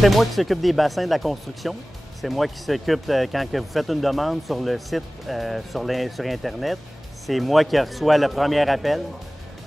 C'est moi qui s'occupe des bassins de la construction. C'est moi qui s'occupe euh, quand que vous faites une demande sur le site, euh, sur, Internet. C'est moi qui reçois le premier appel.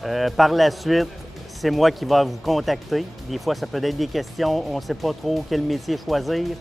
Euh, par la suite, c'est moi qui va vous contacter. Des fois, ça peut être des questions, on ne sait pas trop quel métier choisir.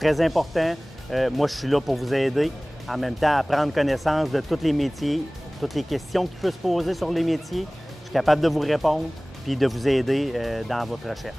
Très important, moi, je suis là pour vous aider. En même temps, à prendre connaissance de tous les métiers, toutes les questions qui peuvent se poser sur les métiers. Je suis capable de vous répondre puis de vous aider dans votre recherche.